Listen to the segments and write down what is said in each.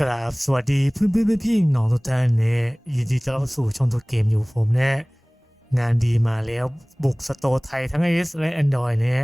กราบสวัสดีเพื่อนเพื่อนพี่ๆน้องทุกท่านเนี่ยยินดีต้อนรับสู่ช่องตัวเกมอยู่ผมเนี่ยงานดีมาแล้วบุกสโตไทยทั้ง iOS และ Android เนี่ย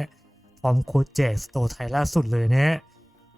พร้อมโค้ดแจกสโตไทยล่าสุดเลยเนี่ย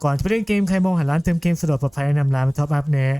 ก่อนจะไปเล่นเกมใครมองหาร้านเติมเกมสะดวกปลอดภัยแนะนำร้านท็อปอัพเนี่ย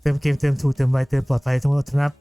เติมเกมเติมถูกเติมไวเติมปลอดภัยทั้งหมดทั้งนับ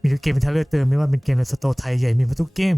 มีทุกเกมเป็นทางเลือกเติมไม่ว่าเป็นเกมในสโตไทยใหญ่มีมาทุกเกม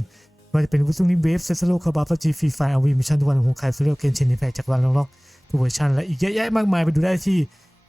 ไมันจะเป็นวุ้นซุงนี้เวฟเซสโลคาบาฟจีฟรีไฟอาวีมิชชั่นทุกวันของใครฟิลเกมเชนนิแฟจากวันล็อกๆทุกเวอร์ชันและอีกเยอะแยะมากมายไปดูได้ที่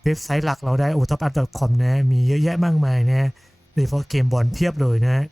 เว็บไซต์หลักเราได้ o t o p u p c o m นะ มีเยอะแยะมากมายนะโดยเฉพาะเกมบอลเพียบเลยนะ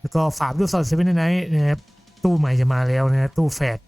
แล้วก็ฝากดูสอดเซเว่นไนท์นะครับตู้ใหม่จะมาแล้วนะ ตู้แฟด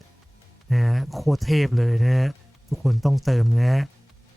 นะโคตรเทพเลยนะ ทุกคนต้องเติมนะ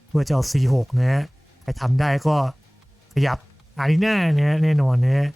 เพื่อจะเอา C6 นะใครทำได้ก็ขยับอารีน่านะแน่นอนนะ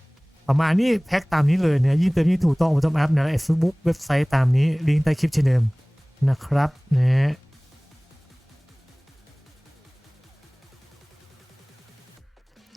ประมาณนี้แพ็คตามนี้เลยนะยิ่งเติมยิ่งถูกต้อง o t o p u p นะเฟซบุ๊กเว็บไซต์ตามนี้ลิงก์ใต้คลิปเช่นเดิมนะครับนะ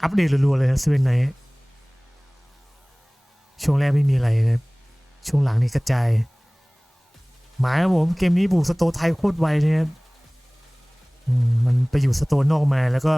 อัปเดตรัวๆเลยนะเซเว่นไนท์ช่วงแรกไม่มีอะไรนะช่วงหลังนี่กระจาย หมายครับผมเกมนี้บุกสโตไทยโคตรไวเนี่ยอืมมันไปอยู่สโตนอกมาแล้วก็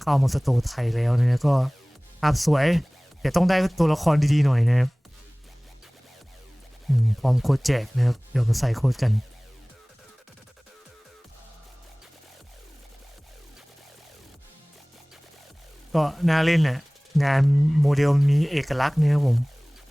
เข้ามาสโตไทยแล้วเนี่ยก็ภาพสวย แต่ต้องได้ตัวละครดีๆหน่อยนะครับอืมพร้อมโค้ดแจกนะครับ เดี๋ยวมาใส่โค้ดกัน ก็น่าเล่นแหละงานโมเดลมีเอกลักษณ์เนี่ยครับผม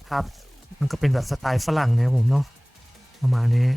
ภาพมันก็เป็นแบบสไตล์ฝรั่งเนี่ยครับผมเนาะประมาณนี้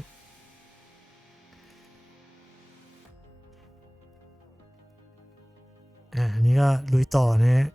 อ่าอันนี่ก็ลุยต่อนะฮะ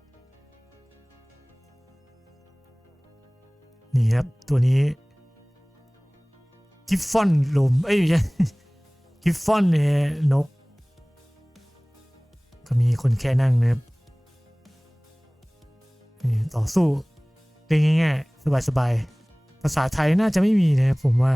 นี่ครับตัวนี้กิฟฟอนลมเอ้ยไม่ใช่กิฟฟอนเนี่ยนก ก็มีคนแค่นั่งนะครับนี่ ต่อสู้เล่นง่ายๆสบายๆ ภาษาไทยน่าจะไม่มีนะครับผมว่า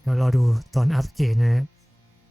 เดี๋ยวรอดูตอนอัปเกรดนะครับ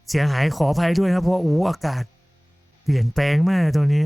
เสียงหายขออภัยด้วยครับเพราะว่าโอ้อากาศ เปลี่ยนแปลงมากตัวนี้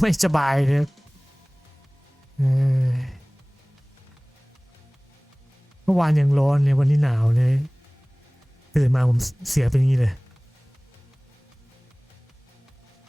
ไม่สบายเลยเออเมื่อวานยังร้อนเลยวันนี้หนาวเลยตื่นมาผมเสียเป็นอย่างนี้เลย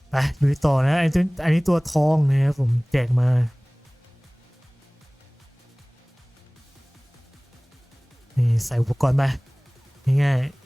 ไปลุยต่อนะอันนี้อันนี้ตัวทองนะครับผมแจกมา นี่ใส่อุปกรณ์ไปง่ายๆ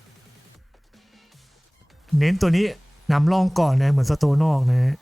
เน้นตัวนี้นำร่องก่อนนะเหมือนสโตนอกนะ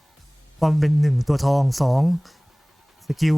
ความเป็นหนึ่งตัวทองสองสกิล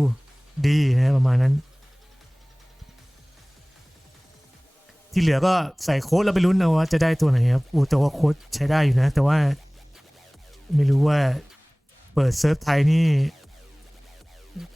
ดีนะประมาณนั้น ที่เหลือก็ใส่โค้ดแล้วไปลุ้นเอาว่าจะได้ตัวไหนครับอูแต่ว่าโค้ดใช้ได้อยู่นะ แต่ว่า ไม่รู้ว่าเปิดเซิร์ฟไทยนี่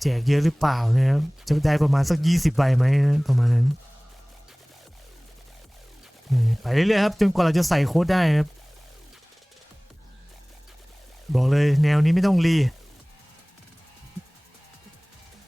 แจกเยอะหรือเปล่านะครับ จะได้ประมาณสัก 20 ใบไหมนะประมาณนั้นไปเรื่อยๆครับ จนกว่าเราจะใส่โค้ดได้ครับ บอกเลยแนวนี้ไม่ต้องรี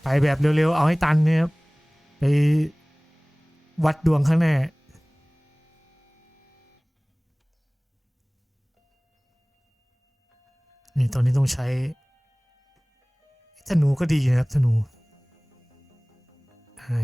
ไปแบบเร็วๆ เอาให้ตันนะครับ ไปวัดดวงข้างหน้า นี่ตอนนี้ต้องใช้ธนูก็ดีนะครับธนู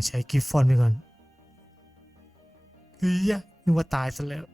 ใช้กิฟฟอนไปก่อนเฮ้ยนึกว่าตายซะแล้ว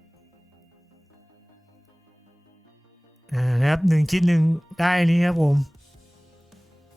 อ่านะครับหนึ่งคิดหนึ่งได้นี้ครับผม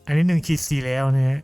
อันนี้หนึ่งขีดสี่แล้วนะฮะ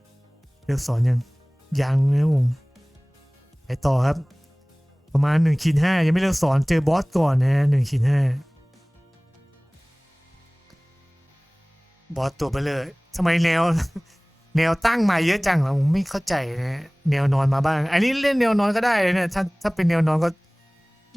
เลือกสอนยังยังนะผมไปต่อครับ ประมาณหนึ่งขีดห้ายังไม่เลือกสอนเจอบอสก่อนนะฮะหนึ่งขีดห้า บอสตัวไปเลยทำไมแนว แนวตั้งมาเยอะจังเราไม่เข้าใจนะแนวนอนมาบ้าง อันนี้เล่นแนวนอนก็ได้เลยนี่ยถ้าถ้าเป็นแนวนอนก็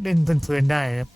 เล่นเพลินๆได้ครับ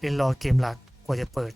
เล่นรอเกมหลักกว่าจะเปิด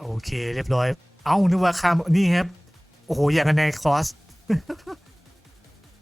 โอเค เรียบร้อย เอ้านึกว่าข้ามนี่ครับ โอ้โห อย่างกันในคลอส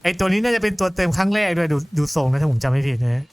อตัวนี้น่าจะเป็นตัวเติมครั้งแรกด้วยดูดูทรงนะถ้าผมจำไม่ผิดนะ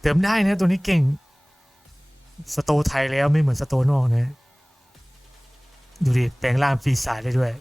เติมได้นะตัวนี้เก่ง สโตไทยแล้วไม่เหมือนสโตนอกนะ ดูดิแปลงร่างปีศาจได้ด้วย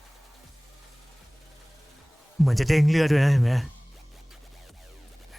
เหมือนจะเด้งเลือดด้วยนะเห็นไหม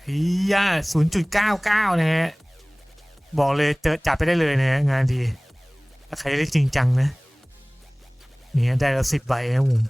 เฮียศูนย์จุดเก้าเก้านะฮะ บอกเลยเจอจัดไปได้เลยนะฮะงานดี ถ้าใครได้จริงจังนะ เนี่ยได้แล้วสิบใบนะผม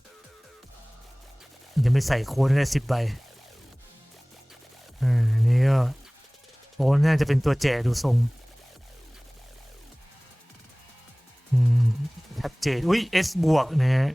ยังไม่ใส่โค้ดได้สิบใบอ่านี่ก็โอ้น่าจะเป็นตัวแจกดูทรง อืมชัดเจนอุ้ย S บวกนะฮะ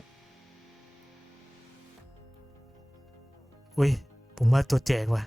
อุ้ย ผมว่าตัวแจกว่ะ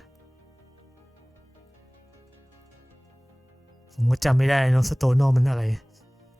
ผมก็จำไม่ได้เนอะสโตโนมันอะไร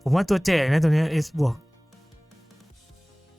ผมว่าตัวแจกนะตัวนี้ S บวก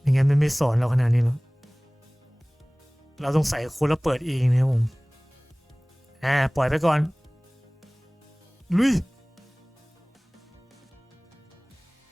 อย่างงั้นมันไม่สอนเราขนาดนี้หรอก เราต้องใส่ค้ดแล้วเปิดเองนะครับผมอ่าปล่อยไปก่อน ลุย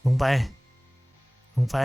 ลงไป ลงไป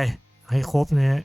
ให้ครบนะฮะ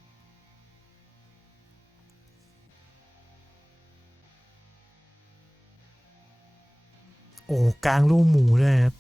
โอ้กลางลูกหมูด้วยครับ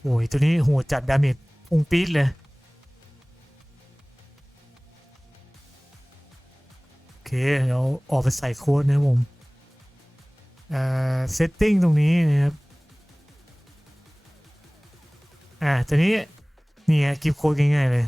โอ้ยตัวนี้โหดจัดดาเมจ พุงปี๊ดเลย โอเค เดี๋ยวออกไปใส่โค้ดนะผมเอ่าเซตติ้งตรงนี้นะครับ อ่าตัวนี้นี่ฮะกิฟโค้ดง่ายๆเลย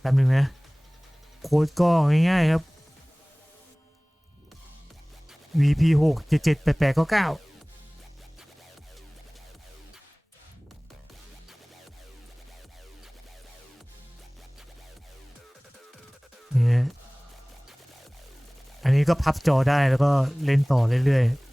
แป๊บนึงนะ โค้ดก็ง่ายๆครับ VP 6 7 7 8 8 9 9นี่ฮะอันนี้ก็พับจอได้แล้วก็เล่นต่อเรื่อยๆ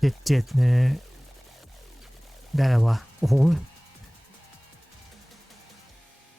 7 7นะฮะได้แล้ววะ โอ้โห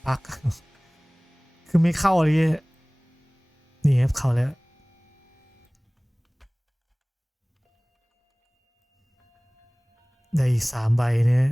ปัก คือไม่เข้าเลยนี่ครับ เข้าแล้ว ได้อีกสามใบเนี่ย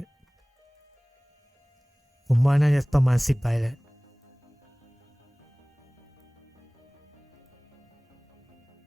ผมว่าน่าจะประมาณสิบใบแหละ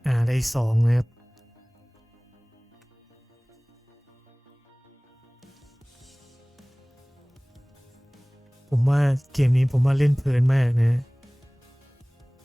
อ่าได้อีกสองนะครับผมว่าเกมนี้ผมว่าเล่นเพลินมากนะ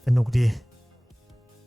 สนุกดี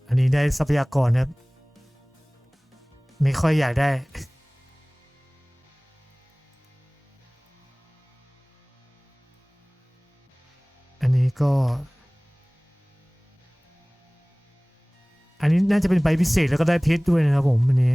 อันนี้ได้ทรัพยากรนะครับ ไม่ค่อยอยากได้ อันนี้ก็ อันนี้น่าจะเป็นใบพิเศษแล้วก็ได้เพชรด้วยนะครับผมอันนี้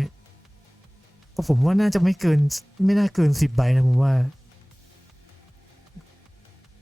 ก็ผมว่าน่าจะไม่เกินไม่น่าเกินสิบใบนะผมว่า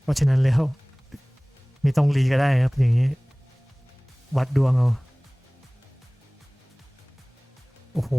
เพราะฉะนั้นแล้ว ไม่ต้องรีก็ได้ครับอย่างนี้ วัดดวงเอาโอ้โห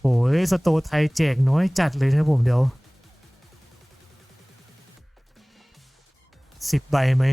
โอ้ยสโตไทยแจกน้อยจัดเลยนะผมเดี๋ยว สิบใบไหม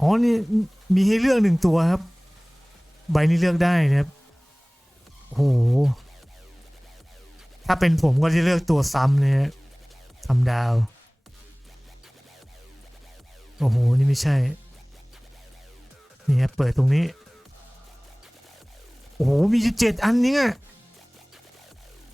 อ๋อนี่มีให้เลือกหนึ่งตัวครับ ใบนี้เลือกได้นะครับโอ้โหถ้าเป็นผมก็จะเลือกตัวซ้ำเนะฮะทำดาว โอ้โห นี่ไม่ใช่ นี่ครับเปิดตรงนี้ โอ้โห มีเจ็ดอันนี้อะ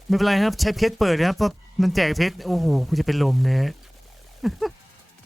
ไม่เป็นไรครับ ใช้เพชรเปิดนะครับเพราะมันแจกเพชรโอ้โหกูจะเป็นลมเนี่ย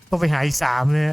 ต้องไปหาอีกสามเลย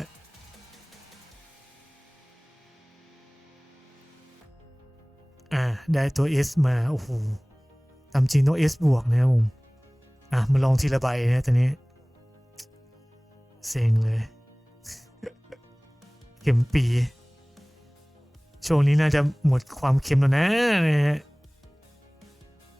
อ่าได้ตัว S มา โอ้โหตามจริงต้อง S บวกนะครับผมอะมาลองทีละใบนะตอนนี้ เซ็งเลย เข็มปี ช่วงนี้น่าจะหมดความเค็มแล้วนะนะฮะ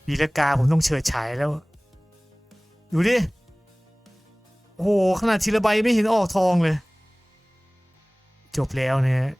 ปีละกาผมต้องเฉิดฉายแล้ว ดูดิ โอ้โห ขนาดทีละใบไม่เห็นออกทองเลย จบแล้วเนะฮะ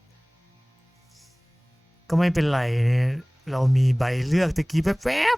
ก็ไม่เป็นไรเนะเรามีใบเลือกตะกี้แป๊บ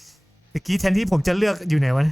ๆตะกี้แทนที่ผมจะเลือกอยู่ไหนวะ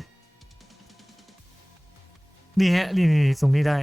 นี่ฮะ นี่นี่ตรงนี้ได้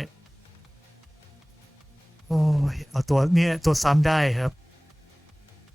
โอ้ย เอาตัวเนี่ย ตัวซ้ำได้ครับ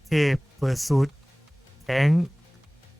เทพเปิดสูตรแทง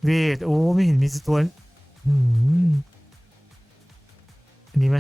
เวท โอ้ ไม่เห็นมีตัวอืมอันนี้ไหม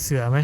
เสือไหม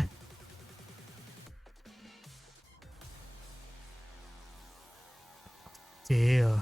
เจเหรอ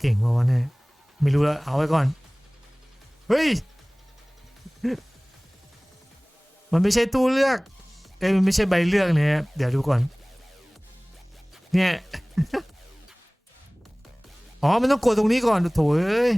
เก่งมาวะเนี่ยไม่รู้แล้ว เอาไว้ก่อน เฮ้ย มันไม่ใช่ตู้เลือก เอ้ยมันไม่ใช่ใบเลือกเนี่ยเดี๋ยวดูก่อน เนี่ย อ๋อ มันต้องกดตรงนี้ก่อนโถเอ้ย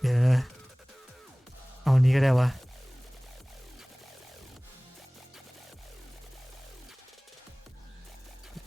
เดี๋ยวนะเอาอันนี้ก็ได้วะ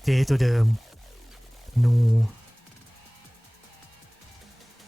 เจตัวเดิม นู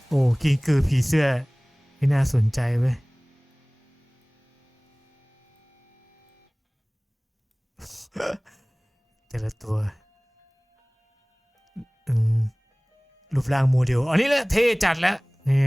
โอ้กินกือผีเสื้อ ไม่น่าสนใจเว้ย แต่ละตัวรูปร่างโมเดล อันนี้แหละเท่จัดแล้วนี่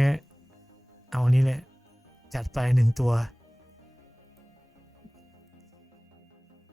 เอาอันนี้แหละ จัดไปหนึ่งตัว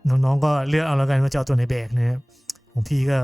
น้องๆก็เลือกเอาแล้วกันว่าจะเอาตัวไหนแบกนะครับของพี่ก็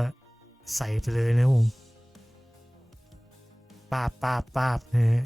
ใส่ไปเลยนะผมป้าบป้าบป้าบนะฮะ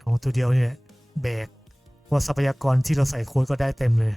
เอาตัวเดียวเนี่ยแบกเพราะทรัพยากรที่เราใส่โค้ดก็ได้เต็มเลย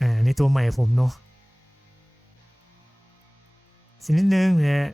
อ่าในตัวใหม่ผมเนาะสินิดนึงเนี่ย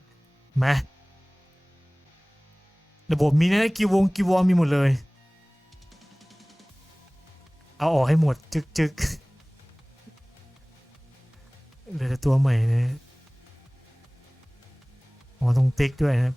มาระบบมีนะกี่วงกี่วอมีหมดเลย เอาออกให้หมด จึกจึกเหลือแต่ตัวใหม่นะอ๋อต้องติ๊กด้วยนะ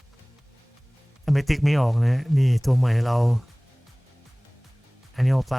ถ้าไมติ๊กไม่ออกนะ นี่ตัวใหม่เรา อันนี้ออกไป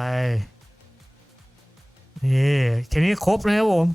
นี่แค่นี้ครบเลยครับผม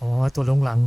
อ๋อตัวลงหลัง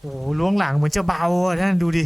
โอ้ล้วงหลังเหมือนจะเบาอะท่านดูดิ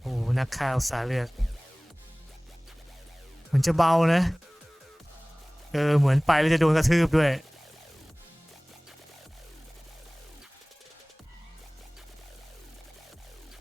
โอ้นักข่าวสาเลือก มือนจะเบานะ เออ เหมือนไปแล้วจะโดนกระทืบด้วย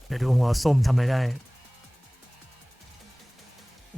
เดี๋ยวดูหัวส้มทำอะไรได้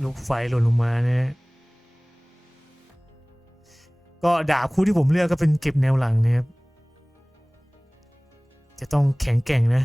ลูกไฟหล่นลงมาเนี่ยก็ดาบคู่ที่ผมเลือกก็เป็นเก็บแนวหลังนะครับ จะต้องแข็งแกร่งนะ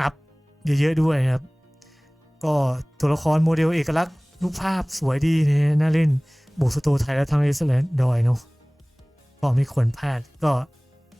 อัพเยอะๆด้วยนะครับ ก็ตัวละครโมเดลเอกลักษณ์ รูปภาพสวยดีนะน่าเล่นบุกสตูไทยแล้วทั้งเอสแลนดอยเนาะก็ไม่ควรพลาดก็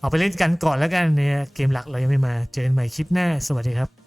เอาไปเล่นกันก่อนแล้วกันเนี่ยเกมหลักเรายังไม่มา เจอกันใหม่คลิปหน้า สวัสดีครับ